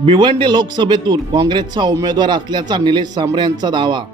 भिवंडी लोकसभेतून काँग्रेसचा उमेदवार असल्याचा निलेश सांबरे यांचा दावा.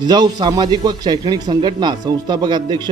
जिजाऊ सामाजिक व शैक्षणिक संघटना संस्थापक अध्यक्ष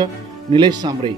निलेश सांबरे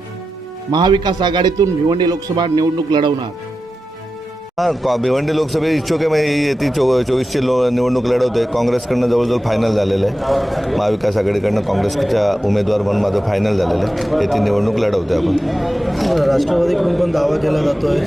महाविकास आघाडीतून भिवंडी लोकसभा निवडणूक लढवणार. हा भिवंडी लोकसभे इच्छुक आहे म्हणजे येते चो चोवीसची लो निवडणूक लढवते काँग्रेसकडनं जवळजवळ फायनल झालेलं आहे. महाविकास आघाडीकडनं काँग्रेसच्या उमेदवार म्हणून माझं फायनल झालेलं आहे. येथे निवडणूक लढवते आपण. राष्ट्रवादीकडून पण दावा केला जातोय?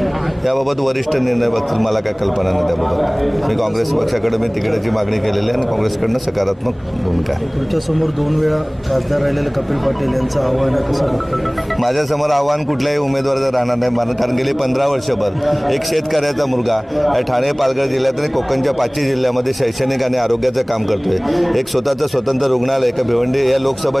त्याबाबत वरिष्ठ निर्णय बघतील. मला काय कल्पना नाही त्याबाबत. मी काँग्रेस पक्षाकडे मी तिकिटाची मागणी केलेली आहे आणि काँग्रेसकडनं सकारात्मक भूमिका आहे. तुमच्यासमोर दोन वेळा खासदार राहिलेले कपिल पाटील यांचं आव्हान कसं माझ्यासमोर आव्हान कुठल्याही उमेदवाराचं राहणार नाही. कारण कारण गेली पंधरा वर्षभर एक शेतकऱ्याचा मुलगा. या ठाणे पालघर जिल्ह्यात आणि कोकणच्या पाचही जिल्ह्यामध्ये शैक्षणिक आणि आरोग्याचं काम करतोय. एक स्वतःचं स्वतंत्र रुग्णालय का भिवंडी या लोकसभा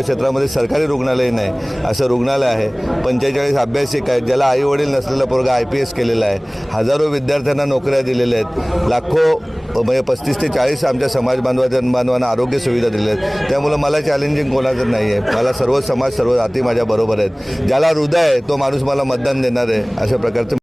क्षेत्रामध्ये सरकारी रुग्णालय नाही असं रुग्णालय आहे. पंचेचाळीस अभ्यासिक आहेत ज्याला आई वडील नसलेला पोरगा आय पी एस केलेला आहे. हजारो विद्यार्थ्यांना नोकऱ्या दिलेल्या आहेत. लाखो म्हणजे पस्तीस ते चाळीस आमच्या समाज बांधवाच्या बांधवांना आरोग्य सुविधा दिल्या आहेत. त्यामुळं मला चॅलेंजिंग कोणाचं नाही आहे. मला सर्व समाज सर्व जाती माझ्या बरोबर आहेत. ज्याला हृदय आहे तो माणूस मला मतदान देणार आहे अशा प्रकारचं